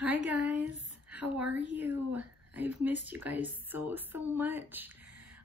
Hi guys, how are you? I've missed you guys so, so much.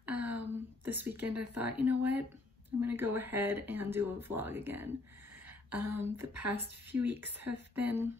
Um, this weekend I thought, you know what? I'm gonna go ahead and do a vlog again. Um, the past few weeks have been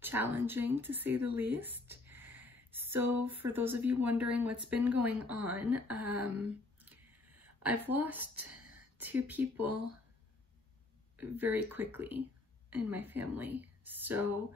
challenging to say the least. So for those of you wondering what's been going on, um, I've lost two people very quickly in my family. So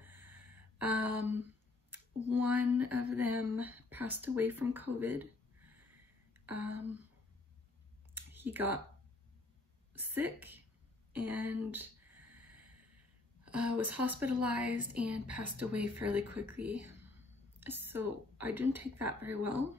um, one of them passed away from COVID. Um, he got sick and uh, was hospitalized and passed away fairly quickly. So I didn't take that very well.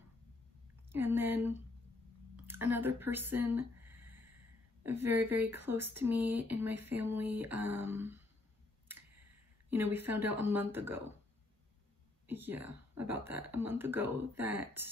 And then another person very, very close to me in my family, um, you know, we found out a month ago. Yeah, about that. A month ago that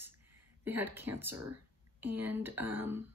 they had cancer and um,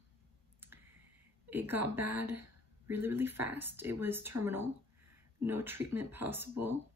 it got bad really, really fast. It was terminal, no treatment possible.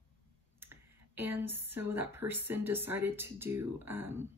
And so that person decided to do um,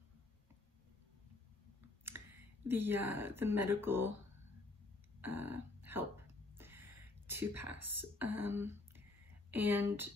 the, uh, the medical uh, help to pass. Um, and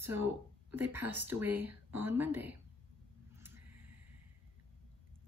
so they passed away on Monday.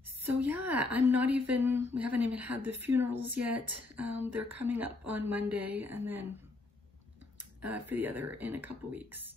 So yeah, I'm not even, we haven't even had the funerals yet. Um, they're coming up on Monday and then uh, for the other in a couple weeks.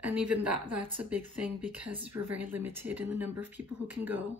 And even that, that's a big thing because we're very limited in the number of people who can go.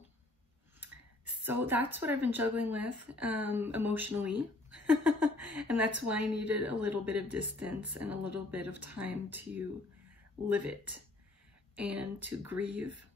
So that's what I've been juggling with um, emotionally. and that's why I needed a little bit of distance and a little bit of time to live it and to grieve.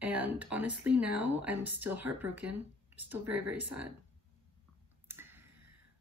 And honestly, now I'm still heartbroken, still very, very sad.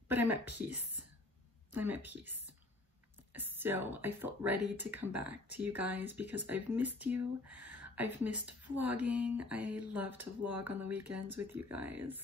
But I'm at peace. I'm at peace. So I felt ready to come back to you guys because I've missed you. I've missed vlogging. I love to vlog on the weekends with you guys.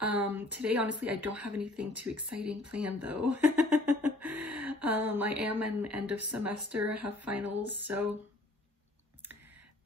Um, today, honestly, I don't have anything too exciting planned though. um, I am an end of semester, I have finals, so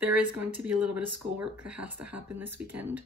there is going to be a little bit of schoolwork that has to happen this weekend.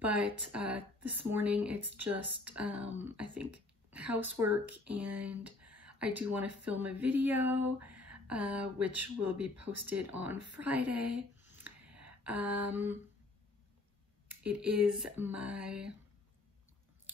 But uh, this morning, it's just, um, I think, housework and I do want to film a video uh, which will be posted on Friday. Um, it is my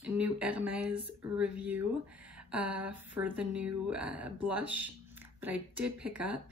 new Hermes review uh, for the new uh, blush that I did pick up.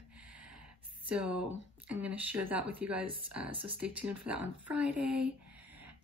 So I'm going to share that with you guys. Uh, so stay tuned for that on Friday.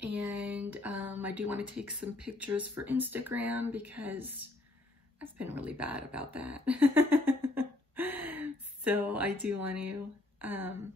And um, I do want to take some pictures for Instagram because I've been really bad about that. so I do want to um,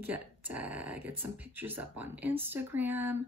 get uh, get some pictures up on Instagram.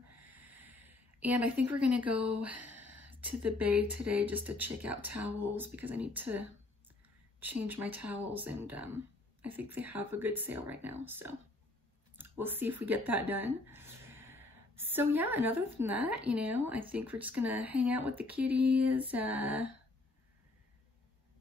And I think we're gonna go to the bay today just to check out towels because I need to change my towels and um, I think they have a good sale right now. So we'll see if we get that done. So yeah, and other than that, you know, I think we're just gonna hang out with the kitties, uh,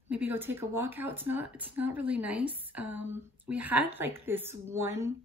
maybe go take a walk out. It's not, it's not really nice. Um, we had like this one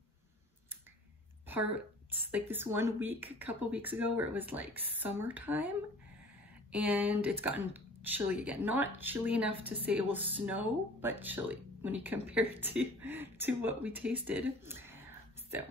part, like this one week, a couple weeks ago where it was like summertime and it's gotten chilly again. Not chilly enough to say it will snow, but chilly when you compare it to, to what we tasted. So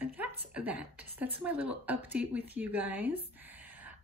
that's that. That's my little update with you guys.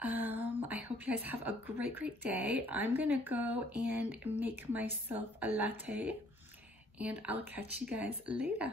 Um, I hope you guys have a great, great day. I'm gonna go and make myself a latte and I'll catch you guys later.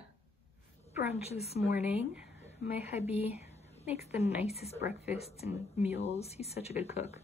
Brunch this morning. My hubby makes the nicest breakfasts and meals. He's such a good cook.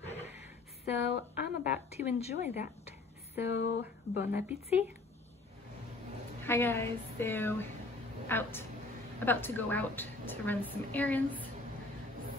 So I'm about to enjoy that. So bon appetit. Hi guys, so out, about to go out to run some errands.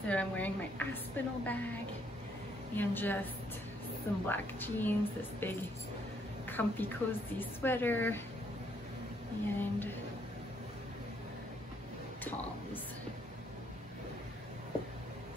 So I'm wearing my Aspinal bag and just some black jeans, this big comfy cozy sweater, and Toms.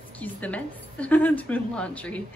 Excuse the mess, doing laundry.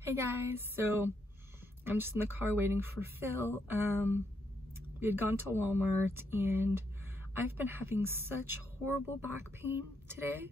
Hey guys, so I'm just in the car waiting for Phil. Um, we had gone to Walmart and I've been having such horrible back pain today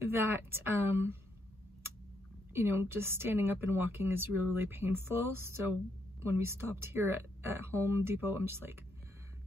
that, um, you know, just standing up and walking is really, really painful. So when we stopped here at, at Home Depot, I'm just like,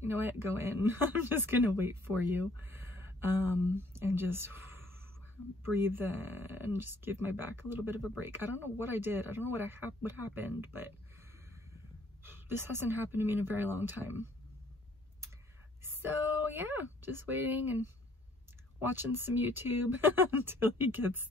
you know what, go in. I'm just gonna wait for you um, and just breathe and just give my back a little bit of a break. I don't know what I did. I don't know what I ha what happened, but this hasn't happened to me in a very long time. So yeah, just waiting and watching some YouTube until he gets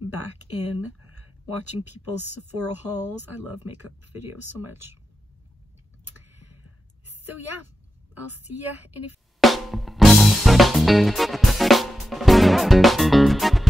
back in watching people's Sephora hauls. I love makeup videos so much. So yeah, I'll see ya in a little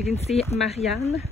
you can see, Marianne,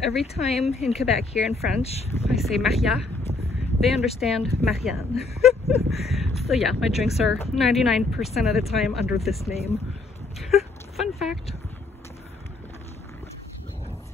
every time in Quebec here in French, I say Maria, they understand Marianne. so yeah, my drinks are 99% of the time under this name. Fun fact.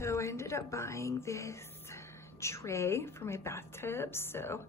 So I ended up buying this tray for my bathtub. So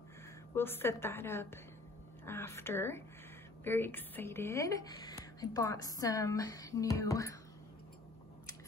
we'll set that up after. Very excited. I bought some new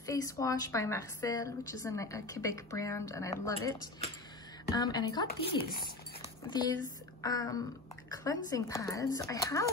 face wash by Marcelle, which is a, a Quebec brand, and I love it. Um, and I got these, these um, cleansing pads. I have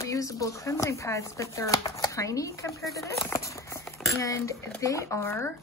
reusable cleansing pads, but they're tiny compared to this. And they are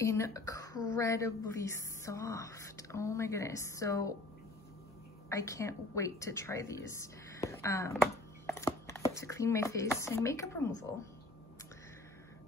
incredibly soft. Oh my goodness. So I can't wait to try these. Um, to clean my face and makeup removal.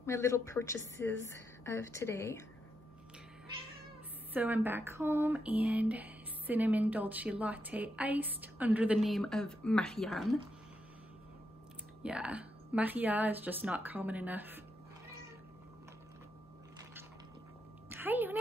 My little purchases of today. So I'm back home and cinnamon dolce latte iced under the name of Marianne. Yeah, Maria is just not common enough. Hi, Luna.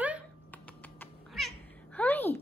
Hi.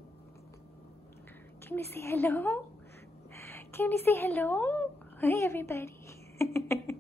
Can you say hello? Can you say hello? Hi, everybody.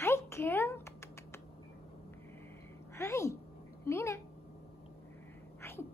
Hi, girl. Hi, Nina. Hi. Do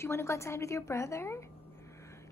you want to go outside with your brother?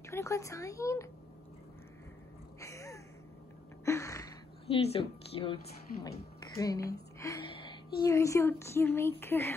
Do you want to go outside? You're so cute. Oh my goodness. You're so cute, my girl.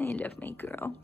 I love my girl.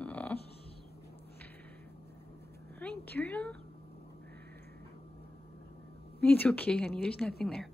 Aww. Hi, girl. It's okay, honey. There's nothing there.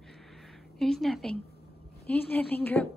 There's nothing. There's nothing, girl.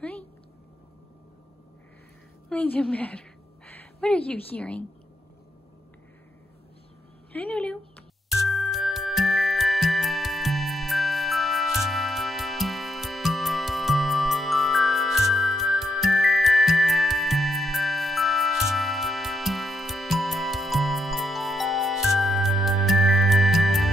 Hi. What's the matter? What are you hearing? Hi, Lulu. Hi,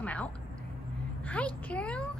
come out? Hi, girl.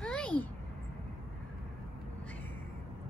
Hi.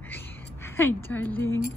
Hi, darling.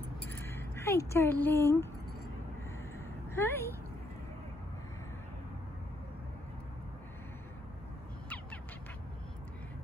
Hi, darling. Hi.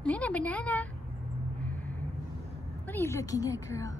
Luna Banana. What are you looking at, girl?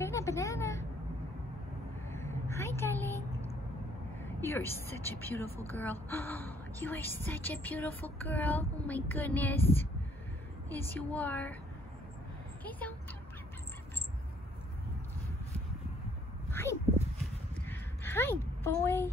Luna Banana. Hi, darling. You're such a beautiful girl. Oh, you are such a beautiful girl. Oh my goodness. Yes, you are. Okay, so. Hi. Hi, boy.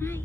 Hi.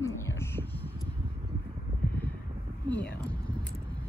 Yes. Yeah.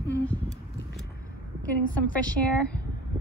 Mm. Getting some fresh air.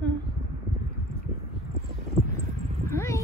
Hmm. Hi.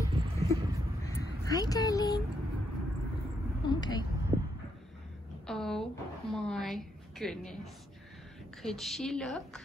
Hi, darling. Okay. Oh my goodness. Could she look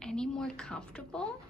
any more comfortable?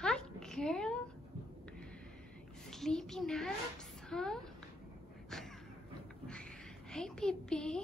Hi, girl. Sleepy naps, huh? Hey, baby.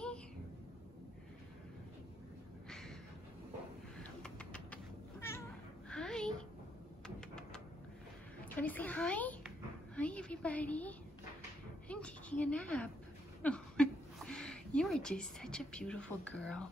Hi. Can I say hi? Hi, everybody. I'm taking a nap. you are just such a beautiful girl.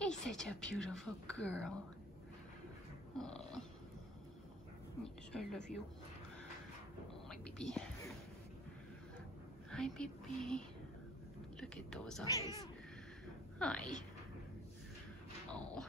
You're such a beautiful girl. Oh, I love you. Oh, my baby. Hi, baby. Look at those eyes. Hi. Oh.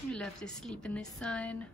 You love to sleep in the sun.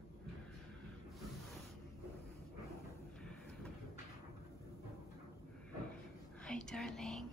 Hi, darling.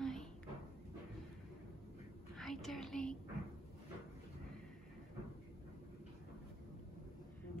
Hi. Hi, darling.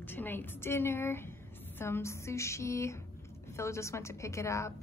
Tonight's dinner, some sushi. Phil just went to pick it up.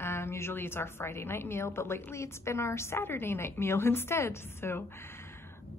Um, usually it's our Friday night meal, but lately it's been our Saturday night meal instead. So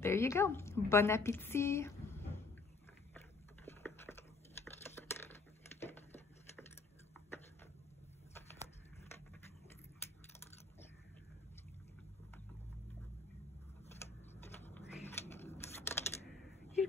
there you go. Bon appetit.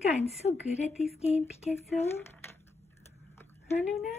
Gotten so good at this game, Picasso. Huh, Luna?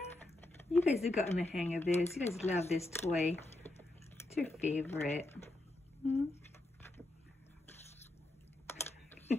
You guys have gotten the hang of this. You guys love this toy. It's your favorite. Hmm?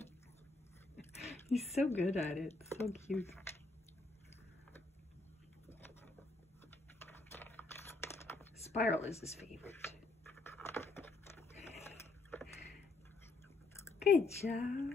He's so good at it. So cute. Spiral is his favorite. Good job.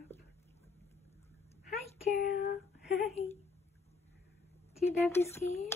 Girl. Hi. Do you love this game?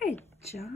Good job.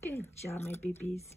Good job, my babies.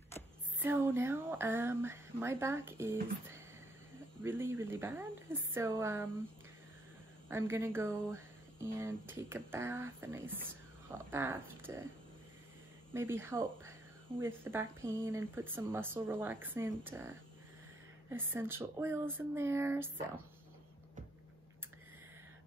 So now, um, my back is really, really bad. So, um, I'm gonna go and take a bath, a nice hot bath to maybe help with the back pain and put some muscle relaxant uh, essential oils in there. So,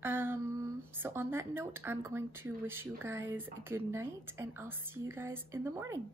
um, so on that note, I'm going to wish you guys a good night and I'll see you guys in the morning.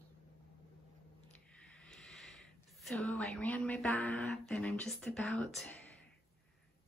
So I ran my bath and I'm just about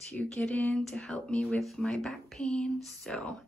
to get in to help me with my back pain. So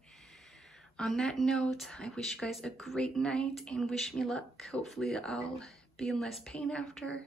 on that note, I wish you guys a great night and wish me luck. Hopefully I'll be in less pain after.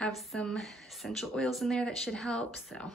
Have some essential oils in there that should help. So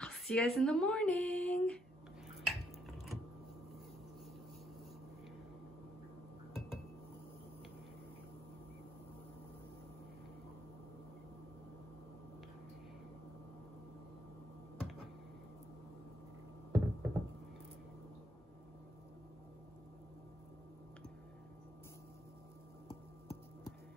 I'll see you guys in the morning.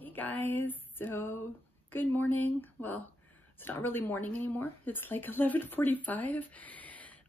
Hey guys, so good morning. Well, it's not really morning anymore. It's like 11.45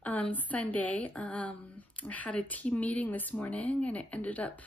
on Sunday. Um, I had a team meeting this morning and it ended up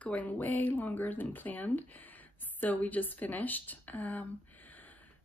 going way longer than planned. So we just finished. Um,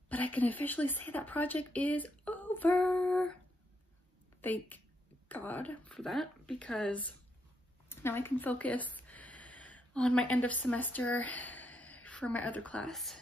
but I can officially say that project is over. Thank God for that because now I can focus on my end of semester for my other class,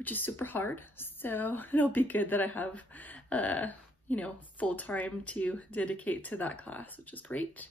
which is super hard. So it'll be good that I have, uh, you know, full time to dedicate to that class, which is great.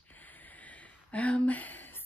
Um,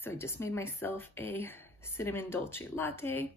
so I just made myself a cinnamon dolce latte.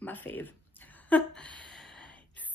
My fave.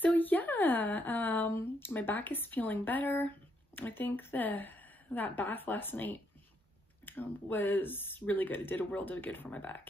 so yeah, um, my back is feeling better. I think the that bath last night was really good. It did a world of good for my back.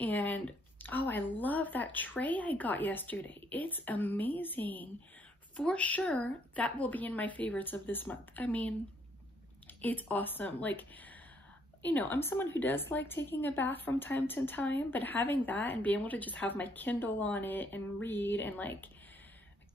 And oh, I love that tray I got yesterday. It's amazing. For sure, that will be in my favorites of this month. I mean, it's awesome. Like, you know, I'm someone who does like taking a bath from time to time, but having that and being able to just have my Kindle on it and read and like,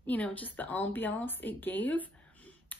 you know, just the ambiance it gave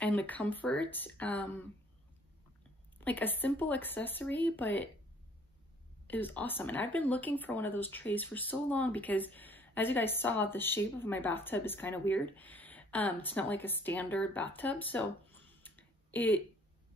and the comfort. Um, like a simple accessory, but it was awesome. And I've been looking for one of those trays for so long because as you guys saw, the shape of my bathtub is kind of weird. Um, it's not like a standard bathtub. So it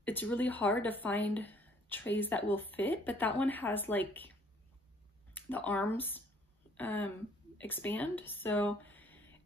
it's really hard to find trays that will fit, but that one has like the arms um, expand. So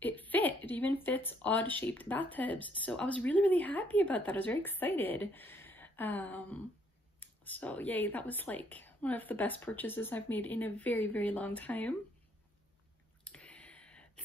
it fit. It even fits odd shaped bathtubs. So I was really, really happy about that. I was very excited. Um, so yay, that was like one of the best purchases I've made in a very, very long time.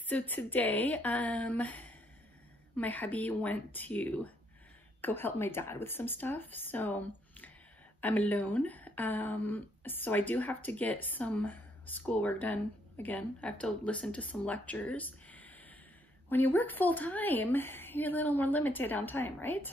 So today, um, my hubby went to go help my dad with some stuff. So I'm alone. Um, so I do have to get some schoolwork done again. I have to listen to some lectures when you work full time, you're a little more limited on time, right?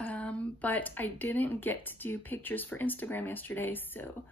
Um, but I didn't get to do pictures for Instagram yesterday, so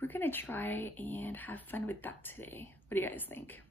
we're gonna try and have fun with that today. What do you guys think?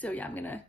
So yeah, I'm gonna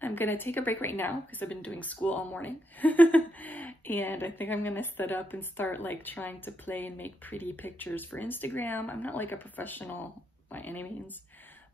I'm gonna take a break right now because I've been doing school all morning. and I think I'm gonna set up and start like trying to play and make pretty pictures for Instagram. I'm not like a professional by any means,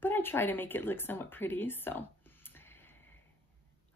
but I try to make it look somewhat pretty, so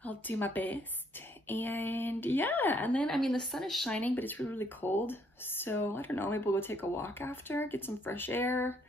I'll do my best. And yeah, and then, I mean, the sun is shining, but it's really, really cold. So I don't know, maybe we'll go take a walk after, get some fresh air,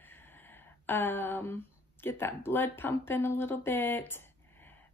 um, get that blood pumping a little bit,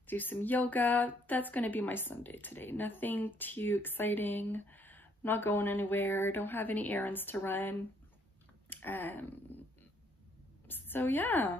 do some yoga. That's going to be my Sunday today. Nothing too exciting. I'm not going anywhere. Don't have any errands to run. Um, so yeah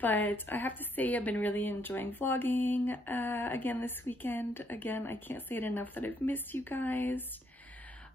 but I have to say I've been really enjoying vlogging uh, again this weekend. Again, I can't say it enough that I've missed you guys.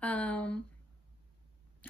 Um,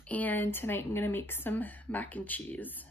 and tonight I'm gonna make some mac and cheese.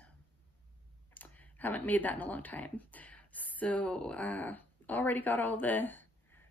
Haven't made that in a long time. So uh, already got all the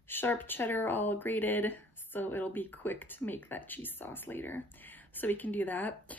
sharp cheddar all grated, so it'll be quick to make that cheese sauce later. So we can do that.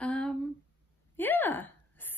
Um, yeah,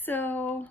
so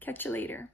Catch you later.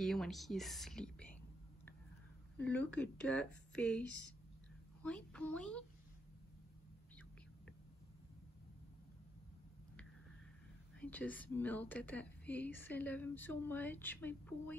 He when he's sleeping? Look at that face. White boy. So cute. I just melt at that face. I love him so much, my boy.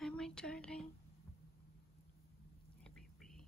Hi, my darling. Mm-hmm.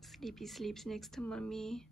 Sleepy sleeps next to mommy.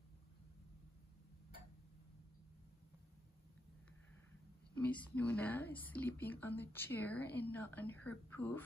Miss Nuna is sleeping on the chair and not on her poof.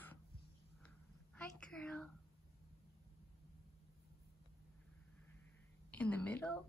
Hi, girl. In the middle.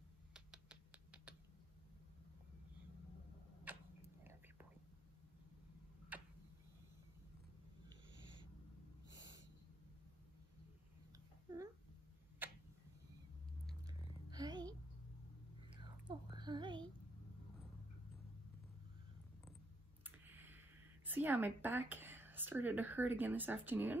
Yeah, my back started to hurt again this afternoon.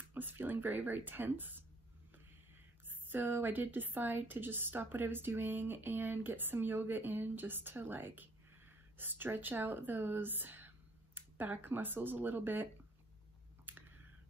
I was feeling very, very tense. So I did decide to just stop what I was doing and get some yoga in just to like stretch out those back muscles a little bit.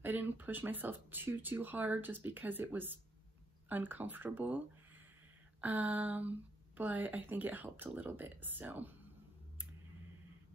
I didn't push myself too, too hard just because it was uncomfortable. Um, but I think it helped a little bit, so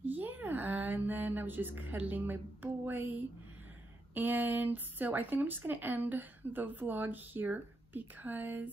yeah, and then I was just cuddling my boy. And so I think I'm just gonna end the vlog here because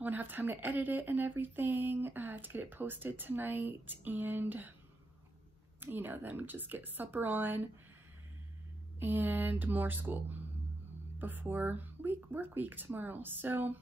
I wanna have time to edit it and everything uh, to get it posted tonight and you know, then just get supper on and more school before week work week tomorrow. So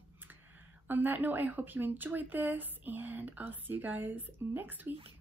on that note, I hope you enjoyed this and I'll see you guys next week.